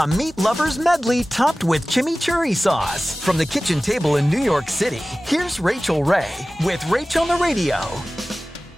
A meat lover's medley topped with chimichurri sauce. From the kitchen table in New York City, here's Rachael Ray with Rach on the Radio.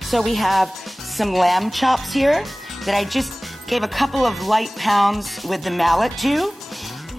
So we have some lamb chops here that I just gave a couple of light pounds with the mallet to,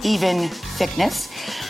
even thickness.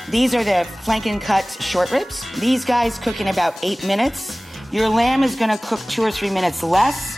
These are the flanken cut short ribs. These guys cook in about eight minutes. Your lamb is gonna cook two or three minutes less,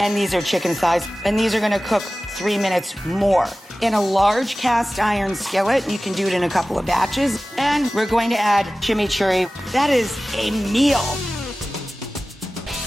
and these are chicken thighs, and these are gonna cook three minutes more in a large cast iron skillet. You can do it in a couple of batches. And we're going to add chimichurri. That is a meal.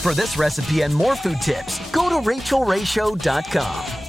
For this recipe and more food tips, go to rachaelrayshow.com.